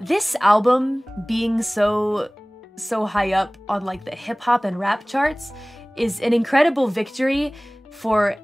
this album being so so high up on like the hip hop and rap charts is an incredible victory for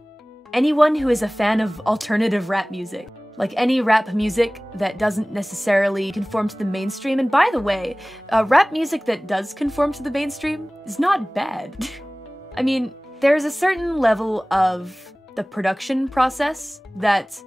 anyone who is a fan of alternative rap music. Like any rap music that doesn't necessarily conform to the mainstream. And by the way, uh, rap music that does conform to the mainstream is not bad. I mean, there's a certain level of the production process that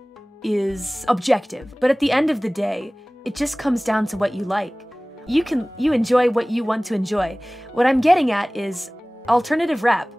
is objective, but at the end of the day, it just comes down to what you like. You can you enjoy what you want to enjoy. What I'm getting at is alternative rap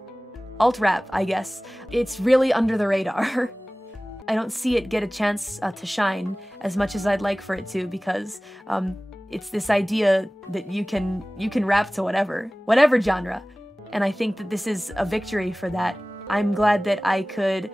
alt rap, I guess. It's really under the radar. I don't see it get a chance uh, to shine as much as I'd like for it to because um, it's this idea that you can you can rap to whatever, whatever genre. And I think that this is a victory for that. I'm glad that I could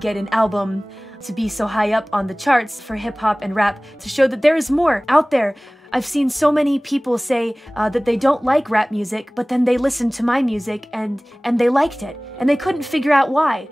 get an album to be so high up on the charts for hip hop and rap to show that there is more out there I've seen so many people say uh, that they don't like rap music, but then they listened to my music and and they liked it, and they couldn't figure out why.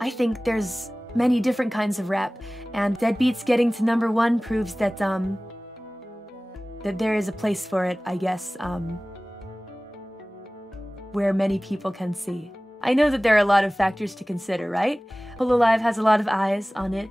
I think there's many different kinds of rap, and Deadbeats getting to number one proves that um that there is a place for it, I guess, um, where many people can see. I know that there are a lot of factors to consider, right? Hololive has a lot of eyes on it.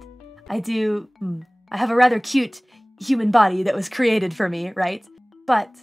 I do. Hmm, I have a rather cute human body that was created for me, right? But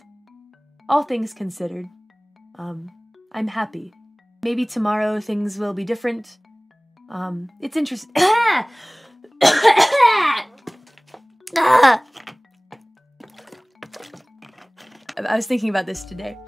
all things considered, um, I'm happy. Maybe tomorrow things will be different. Um, it's interesting. I was thinking about this today.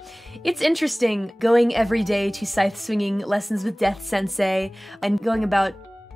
It's interesting going every day to scythe swinging lessons with Death Sensei and going about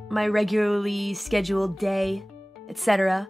my regularly scheduled day, etc.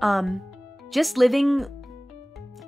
Um, just living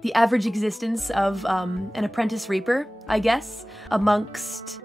the average existence of um, an apprentice reaper, I guess, amongst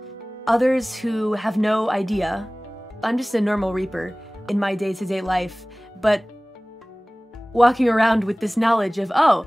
others who have no idea. I'm just a normal reaper in my day to day life, but walking around with this knowledge of, oh,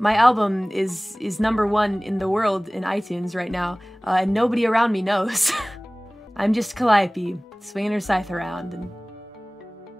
my album is is number one in the world in iTunes right now, uh, and nobody around me knows. I'm just Calliope, swinging her scythe around, and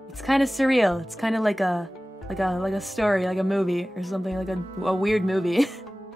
it's kind of surreal. It's kind of like a like a like a story, like a movie or something, like a, a weird movie.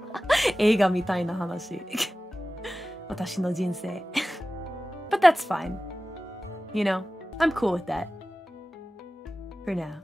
映画みたいな話。私の人生。but that's fine. You know, I'm cool with that. For now.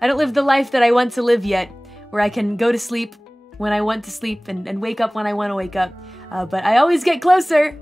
I don't live the life that I want to live yet, where I can go to sleep when I want to sleep and, and wake up when I want to wake up. Uh, but I always get closer.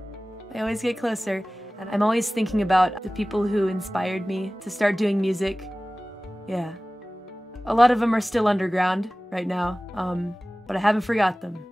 I always get closer. And I'm always thinking about the people who inspired me to start doing music. Yeah. A lot of them are still underground right now, um, but I haven't forgot them.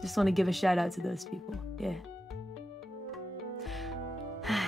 Just want to give a shout out to those people. Yeah.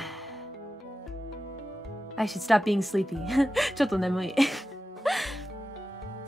I should stop being sleepy. ちょっと眠い。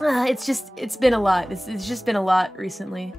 uh, it's just, it's been a lot. It's, it's just been a lot recently.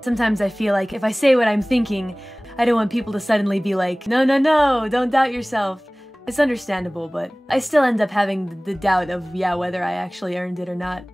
Sometimes I feel like if I say what I'm thinking, I don't want people to suddenly be like, no, no, no, don't doubt yourself. It's understandable, but I still end up having the doubt of, yeah, whether I actually earned it or not.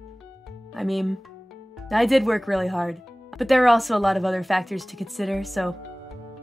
I mean, I did work really hard, but there are also a lot of other factors to consider, so,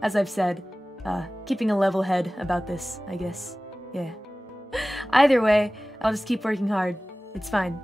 as I've said, uh, keeping a level head about this, I guess. Yeah. Either way, I'll just keep working hard. It's fine.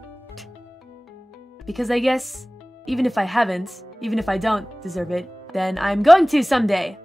Because I guess, even if I haven't, even if I don't deserve it, then I'm going to someday.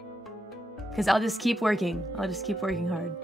Because I'll just keep working. I'll just keep working hard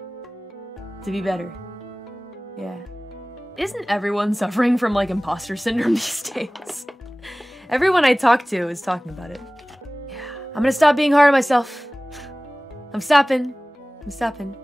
to be better. Yeah. Isn't everyone suffering from like imposter syndrome these days? Everyone I talk to is talking about it. Yeah. I'm gonna stop being hard on myself. I'm stopping. I'm stopping.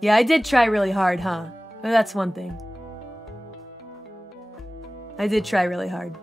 Yeah, I did try really hard, huh? that's one thing. I did try really hard.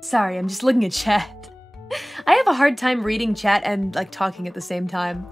Sorry, I'm just looking at chat. I have a hard time reading chat and like talking at the same time.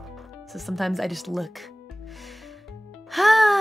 So sometimes I just look. Ah.